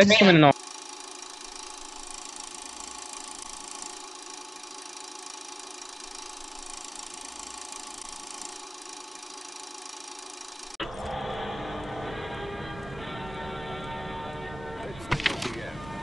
Adesso me no.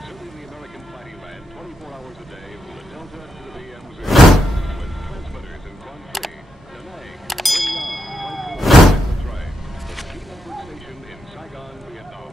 Serving the American fighting band 24 hours a day from the Delta to the DMZ. With transmitters in Quang Tri, Da Nang, Pyongyang, Haikou, and Nha Trang. The key network station in Saigon, Vietnam.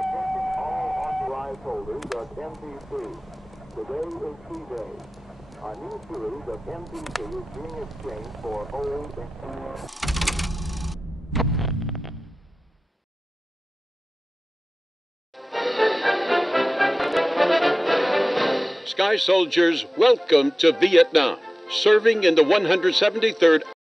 Attention all authorized holders of MPC. Today is T-Day. A new series of MPC is being exchanged for old... Sky Soldiers, welcome to Vietnam. Serving in the 173rd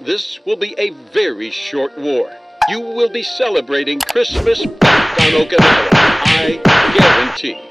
This will be a very short war. You will be celebrating Christmas back on Okinawa. I guarantee.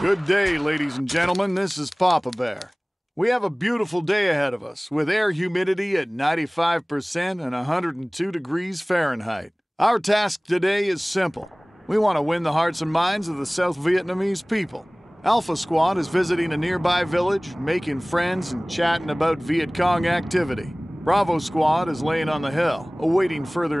Good day, ladies and gentlemen. This is Papa Bear. We have a beautiful day ahead of us with air humidity at 95% and 102 degrees Fahrenheit. Our task today is simple. We want to win the hearts and minds of the South Vietnamese people. Alpha Squad is visiting a nearby village, making friends and chatting about Viet Cong activity. Bravo Squad is laying on the hill, awaiting further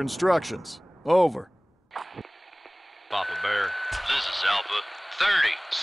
instructions. Over. Papa Bear, this is Alpha.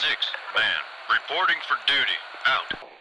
36 man, reporting for duty. Out.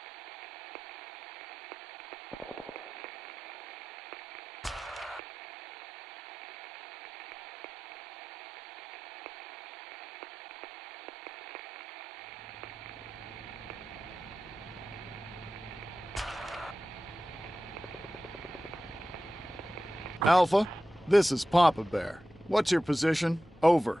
Alpha, this is Papa Bear. What's your position? Over.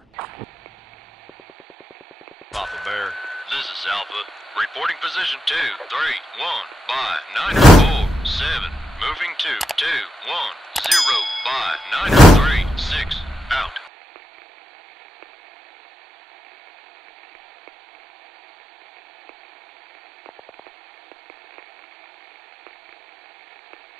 Papa Bear, this is Alpha. Reporting position 2, 3, 1, by Niner 4, 7. Moving to 2, 1, 0, by Niner 3, 6, out.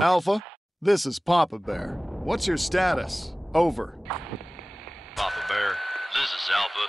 Alpha, this is Papa Bear. What's your status? Over. Papa Bear, this is Alpha.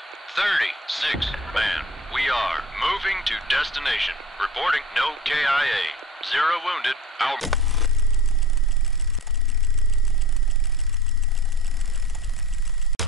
36, man. We are moving to destination. Reporting no KIA. Zero wounded. Our...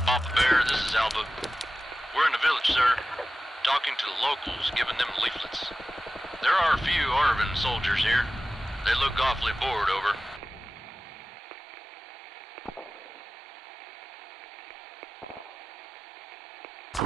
Papa Bear, this is Alpha. We're in the village, sir. Talking to the locals, giving them leaflets. There are a few ARVN soldiers here. They look awfully bored over.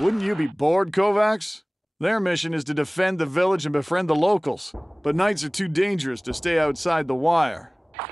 Wouldn't you be bored, Kovacs? Their mission is to defend the village and befriend the locals, but nights are too dangerous to stay outside the wire. So,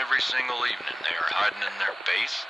every single evening they are hiding in their base?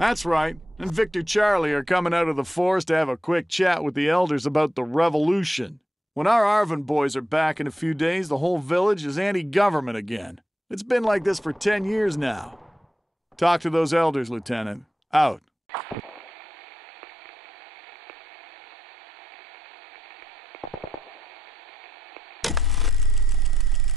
That's right. And Victor Charlie are coming out of the forest to have a quick chat with the elders about the revolution. When our ARVN boys are back in a few days, the whole village is anti government again. It's been like this for 10 years now. Talk to those elders, Lieutenant. Out.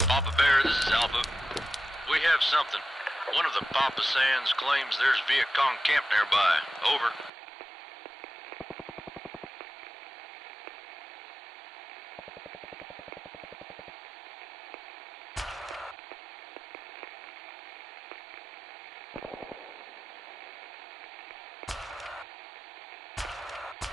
Papa Bear, this is Alpha. We have something. One of the Papa sans claims there's Viet Cong camp nearby. Over.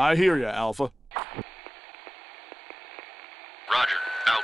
I hear you, Alpha. Roger. Out.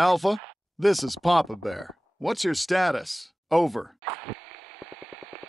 Alpha, this is Papa Bear. What's your status? Over.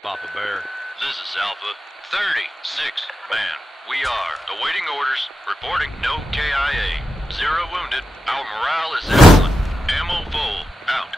Papa Bear, this is Alpha. 36, man. We are awaiting orders, reporting no KIA. Zero wounded. Our morale is excellent. Ammo full. Out.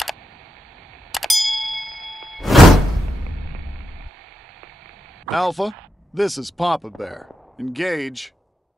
Alpha, this is Papa Bear. Engage.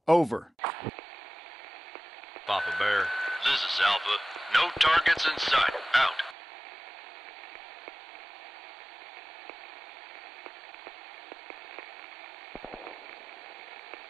Over. Papa Bear, this is Alpha. Targets in sight. Out.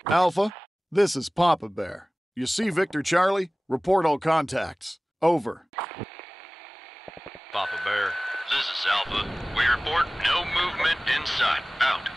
Alpha, this is Papa Bear. You see Victor Charlie? Report all contacts. Over. Papa Bear, this is Alpha. We report no movement in sight. Out.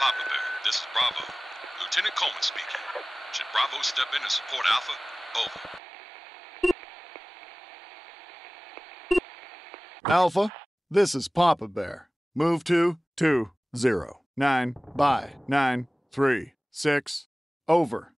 Papa Bear, this is Bravo. Lieutenant Coleman speaking. Should Bravo step in and support Alpha? Over. Alpha, this is Papa Bear. Move to 2 0 9 by 9 3 6. Over.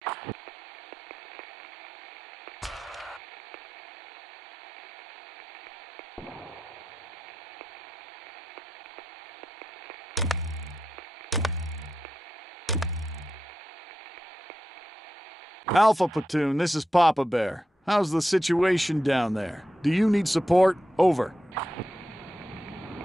Alpha Platoon, this is Papa Bear. How's the situation down there? Do you need support? Over.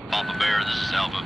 Papa Bear, this is Alpha.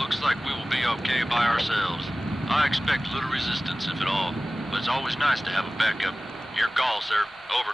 Looks like we will be okay by ourselves. I expect little resistance, if at all, but it's always nice to have a backup. Your call, sir. Over.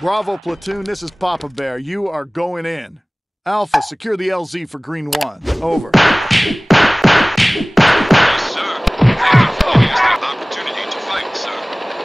Bravo Platoon, this is Papa Bear. You are going in. Alpha, secure the LZ for Green 1. Over. Yes, sir. Thank you for giving us the opportunity to fight, sir.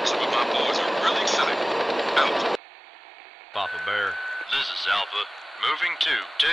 Some of my boys are really excited. Out. Papa Bear, this is Alpha. Moving to 2,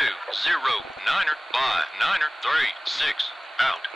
0, Niner, by Niner, 3, 6, out.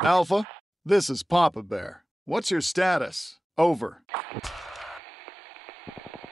Alpha, this is Papa Bear. What's your status? Over.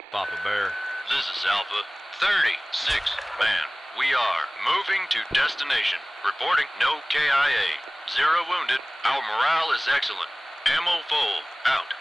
Papa Bear, this is Alpha. 36, man. We are moving to destination. Reporting no KIA. Zero wounded. Our morale is excellent. Ammo full. Out.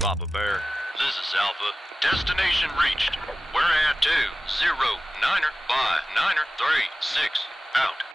Papa Bear, this is Alpha. Destination reached. We're at 2, 0, Niner, by Niner, 3, 6, out.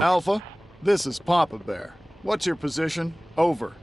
Alpha, this is Papa Bear. What's your position? Over.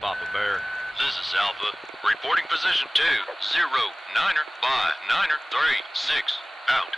Papa Bear, this is Alpha. Reporting position 2, 0, Niner, by Niner, 3, 6, out.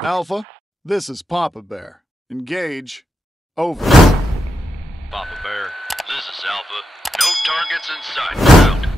Alpha, this is Papa Bear. Engage. Over. Papa Bear, this is Alpha. Targets in sight. Out.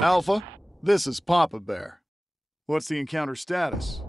Alpha, this is Papa Bear. What's the encounter status?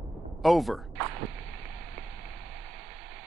Over.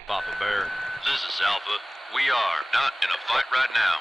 Papa Bear, this is Alpha. We are not in a fight right now.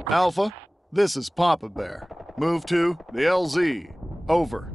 Out. Alpha, this is Papa Bear. Move to the LZ. Over.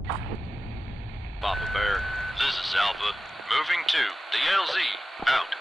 Papa Bear, this is Alpha. Moving to the LZ. Out.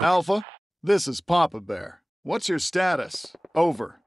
Alpha, this is Papa Bear. What's your status? Over.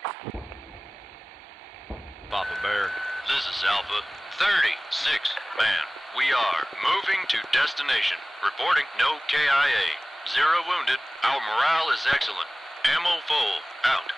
Papa Bear, this is Alpha. 36, man. We are moving to destination. Reporting no KIA. Zero wounded. Our morale is excellent. Ammo full. Out.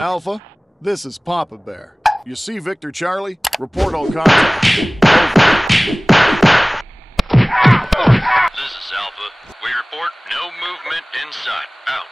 Alpha, this is Papa Bear. You see Victor Charlie? Report all contact. This is Alpha. We report no movement in sight. Out.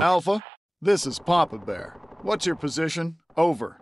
Alpha, this is Papa Bear. What's your position? Over.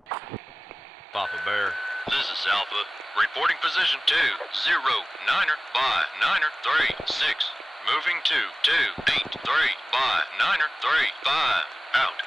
Papa Bear, this is Alpha. Reporting position 2, 0, Niner, by, Niner, 3, 6. Moving to 2, 8, 3, by, Niner, 3, 5, out.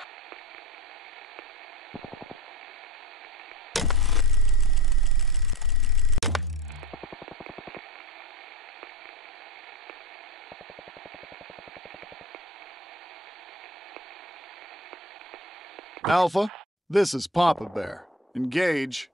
Alpha, this is Papa Bear. Engage.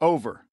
Over.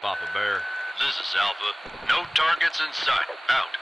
Papa Bear, this is Alpha. No targets in sight. Out.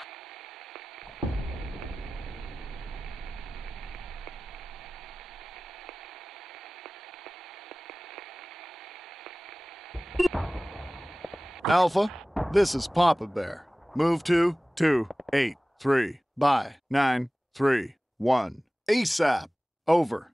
Alpha, this is Papa Bear. Move to 2 8 3. By 9, 3, 1. ASAP. Over.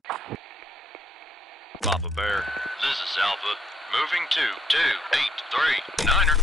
Papa Bear, this is Alpha. Moving to 283 Niner.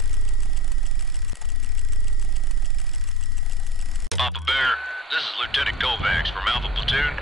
Papa Bear, this is Lieutenant Kovacs from Alpha Platoon.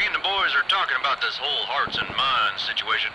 Me and the boys are talking about this whole hearts and minds situation.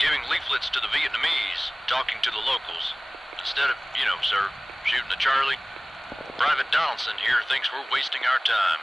Giving leaflets to the Vietnamese, talking to the locals. Instead of, you know, sir, shooting the Charlie. Private Donaldson here thinks we're wasting our time.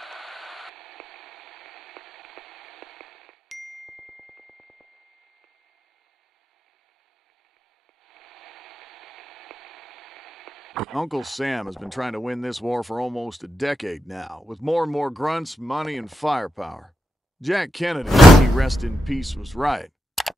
Uncle Sam has been trying to win this war for almost a decade now, with more and more grunts, money, and firepower. Jack Kennedy, he rest in peace, was right.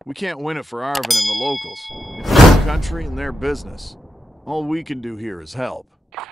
We can't win it for ARVN and the locals. It's their country and their business. All we can do here is help. I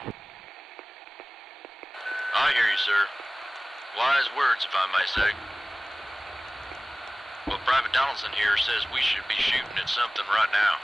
hear you, sir. Wise words, if I may say. Well, Private Donaldson here says we should be shooting at something right now.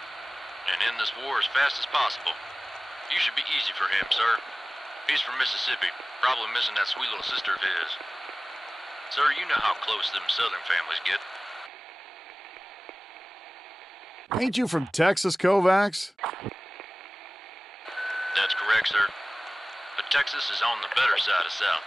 And end this war as fast as possible. You should be easy for him, sir. He's from Mississippi, probably missing that sweet little sister of his. Sir, you know how close them southern families get. Ain't you from Texas, Kovacs? That's correct, sir. But Texas is on the better side of South.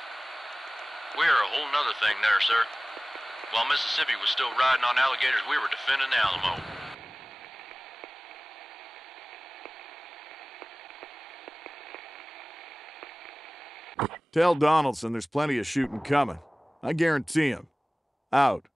We are a whole nother thing there, sir. While Mississippi was still riding on alligators, we were defending the Alamo. Tell Donaldson there's plenty of shooting coming. I guarantee him. Out.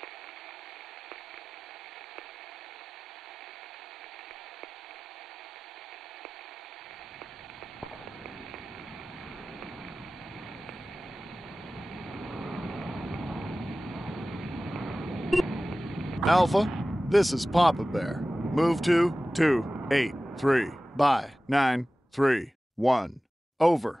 Alpha, this is Papa Bear. Move to 283 by 931. Over.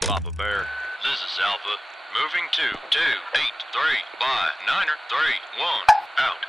Papa Bear, this is Alpha. Moving to 283 by Niner 3 1. Out.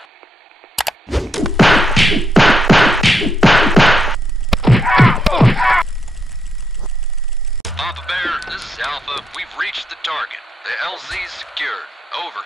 Papa Bear, this is Alpha. We've reached the target. The LZ's secured. Over.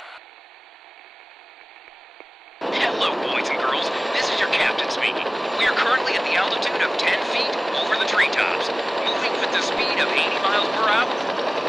Hello, boys and girls. This is your captain speaking. We are currently at the altitude of 10 feet over the treetops, moving with the speed of 80 miles per hour.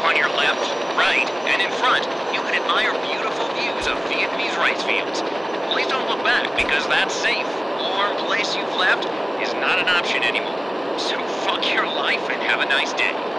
On your left, right, and in front, you can admire beautiful views of Vietnamese rice fields. Please don't look back because that safe, warm place you've left is not an option anymore. So fuck your life and have a nice day.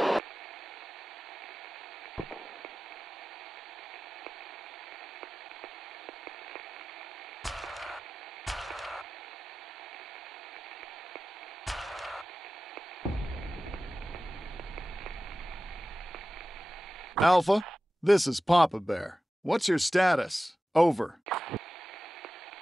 Alpha, this is Papa Bear. What's your status? Over.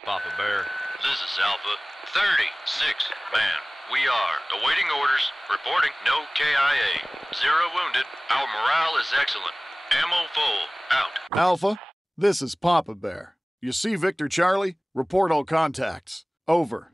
Papa Bear, this is Alpha. 36 man. We are awaiting orders, reporting no KIA. Zero wounded. Our morale is excellent. Ammo full. Out. Alpha, this is Papa Bear. You see Victor Charlie? Report all contacts. Over.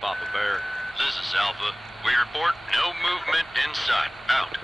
Papa Bear, this is Alpha. We report no movement in sight. Out.